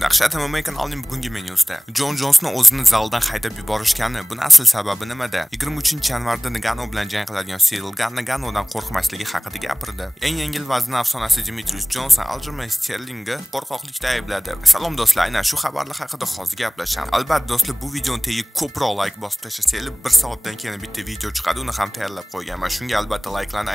Dahshat MMA kanalining bugungi menyusida Jon Jonsni o'zini zaldan haydab yuborishgani, buni asl sababi nimada? 23-yanvarda Nagano bilan jang qiladigan siril Gann Naganodan qo'rqmasligi haqida gapirdi. Eng yengil vazn afsonasi Dimitrius Jonson aljerman Sterlingni qo'rqoqlikda aybladi. Salom do'stlar, aynan shu xabarlar haqida hozir gaplashamiz. Albatta do'stlar, bu videoni tagiga ko'proq like bosib tashlasanglar, 1 soatdan keyin bitta video chiqadi, uni ham tayyorlab qo'yganman. Shunga albatta likelarni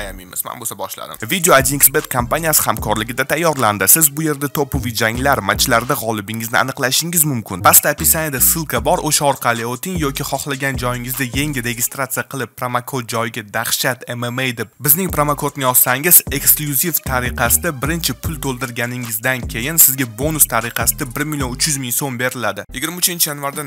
ayamaymiz. Men bo'lsa boshladim. Video 1xbet kompaniyasi hamkorligida tayyorlandi. Siz bu yerda topoviy janglar, matchlarda g'olibingizni aniqlashingiz mumkin. Pastda описаниеda silka bor, o'sha orqali o'ting yoki xohlagan joyingizda yangi registratsiya qilib promokod joyiga dahshat MMA deb bizning promokodni yozsangiz, eksklyuziv tariqasida birinchi pul to'ldirganingizdan keyin sizga bonus tariqasida 1 million 300 ming so'm beriladi. 23-yanvarda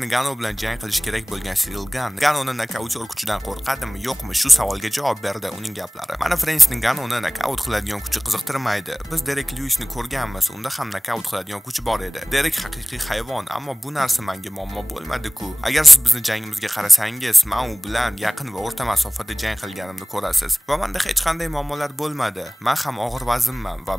Nagano bilan jang qilish kerak bo'lgan Cyril Gan Nganoni nokautyor kuchidan qo'rqadimi, yo'qmi? Shu savolga javob berdi uning gaplari. Mana Frens Nganoni nokaut qiladigan kuchi qiziqtirmaydi. Biz Derek Lewisni ko'rganmiz, unda ham nokaut qiladigan kuchi bor edi. Derek haqiqiy hayvon, ammo bu narsa menga muammo bo'lmadi-ku. Agar siz bizni jangimizga qarasangiz, men u bilan yaqin va o'rta masofada jang qilganimni ko'rasiz. Va menda hech qanday muammolar bo'lmadi. Men ham og'ir vaznman va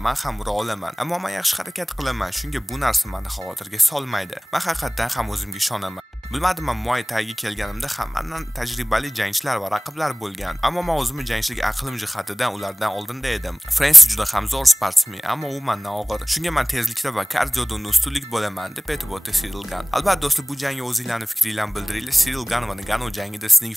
men ham ura olaman. Ammo men yaxshi harakat qilaman, shunga bu narsa meni xavotirga solmaydi. Men haqiqatdan ham o'zimga ishonaman. Bilmadim Muay tayga kelganimda hammadan tajribali jangchilar va raqiblar bo'lgan. Ammo men o'zimni jangchilik aqlim jihatidan ulardan oldinda edim. frensi juda ham zo'r sportsmen, ammo u mendan og'ir. Shunga men tezlikda va kardioda ustunlik bo'laman deb aytib o'tdi Cyril Gan Albatta do'stlar, bu jangga o'zingizlarning fikringizni bildiringlar. Cyril Gan va Ngannou jangida sizning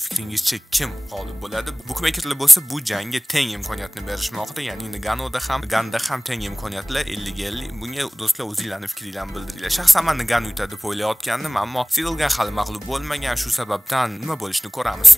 fikringizcha kim g'olib bo'ladi? bukmekerlar bo'lsa bu jangga teng imkoniyatni berishmoqda, ya'ni Ngannouda ham, Ganda ham teng imkoniyatlar 50-50. Bunga do'stlar o'zingizlarning fikringizni bildiringlar. Shaxsan men Ngannou yutadi deb o'ylayotgandim, ammo Cyril Gan hali mag'lub bo'lmagan, shu sababdan nima bo'lishini ko'ramiz.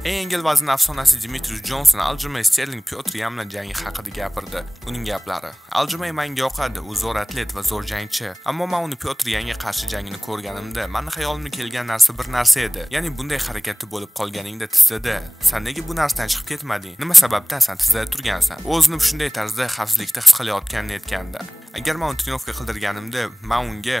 Eng yengil vazn afsonasi Dimitrius Jonson Aljumay Sterling Pyotr Yamla jangi haqida gapirdi. Uning gaplari: "Aljumay menga yoqadi, u zo'r atlet va zo'r jangchi. Ammo men uni Pyotr Yanga qarshi jangini ko'rganimda, meni xayolimga kelgan narsa bir narsa edi. Ya'ni bunday harakatda bo'lib qolganingda tizzada. San nega bu narsadan chiqib ketmading? Nima sababdan san tizzada turgansan? O'zini shunday tarzda xavfsizlikda his qilayotganini aytgandi. Agar men trenovka qildirganimda, man unga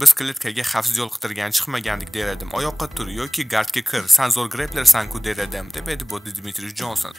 biz kletkaga xavfsiz yo'l qidirgan chiqmagandik der edim. Oyoqqa tur yoki gardga kir, san zo'r greplersanku der edim, deb aytib o'tdi Dmitriy Jonson.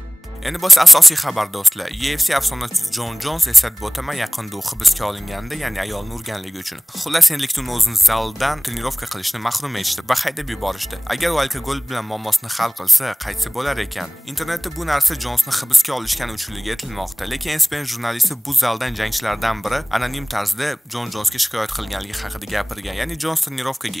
Endi bo'lsa asosiy xabar do'stlar. UFC afsonachisi Jon Jons eslatib o'taman yaqinda u hibsga olinganda, ya'ni ayolni urganligi uchun. Xullas endilikda uni o'zini zaldan trenirovka qilishni mahrum etishdi va haydab yuborishdi. Agar u alkogol bilan muammosini hal qilsa, qaytsa bo'lar ekan. Internetda bu narsa Jonsni hibsga olishgani uchunligi aytilmoqda, lekin ESPN jurnalisti bu zaldan jangchilardan biri anonim tarzda Jon Jonsga shikoyat qilganligi haqida gapirgan. Ya'ni Jons trenirovkaga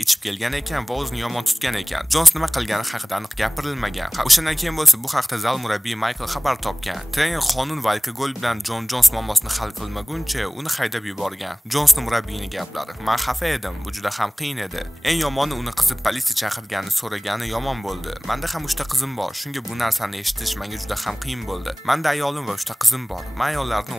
kelgan ekan va o'zini yomon tutgan ekan. Jons nima qilgani haqida aniq gapirilmagan. O'shandan keyin bo'lsa bu haqda zal murabbiyi Michael xabar topgan. Trener qonun va alkogol bilan Jon Jons muammosini hal qilmaguncha uni haydab yuborgan. jonsni murabbiyining gaplari. Men xafa edim, bu juda ham qiyin edi. Eng yomoni uni qizi politsiya chaqirgani so'ragani yomon bo'ldi. Menda ham uchta qizim bor, shunga bu narsani eshitish menga juda ham qiyin bo'ldi. Menda ayolim va uchta qizim bor. Men ayollarni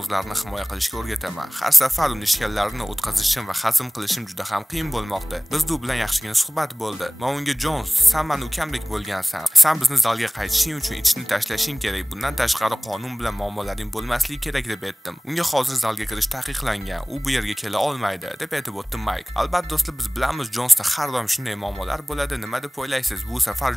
o'zlarini himoya qilishga o'rgataman. Har safar uni ishkallarini o'tkazishim va hazm qilishim juda ham qiyin bo'lmoqda. Bizda u bilan yaxshigina suhbat bo'ldi. Men unga Jons, sen mani ukamdek bo'lgansan. Sen bizni zalga qaytishing uchun ichni tashlashing kerak. Bundan tashqari qonun bilan muammolaring bo'lmasligi kerak deb aytdim. Unga hozir zalga kirish taqiqlangan. U bu yerga kela olmaydi deb aytib o'tdi Mike. Albatta do'stlar, biz bilamiz Jonsda har doim shunday muammolar bo'ladi. Nima deb o'ylaysiz? Bu safar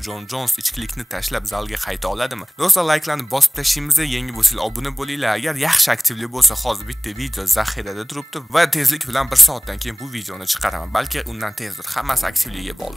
Jon Jons ichkilikni tashlab zalga qayta oladimi? Do'stlar, likelarni bosib tashlaymiz, yangi bo'lsangiz obuna bo'linglar. Agar yaxshi aktivli bo'lsa, hozir bitta video zaxirada turibdi va tezlik bilan 1 soatdan keyin bu videoni chiqaraman. Balki undan tezdir. Hammasi transaksiye üyeliği bağlı.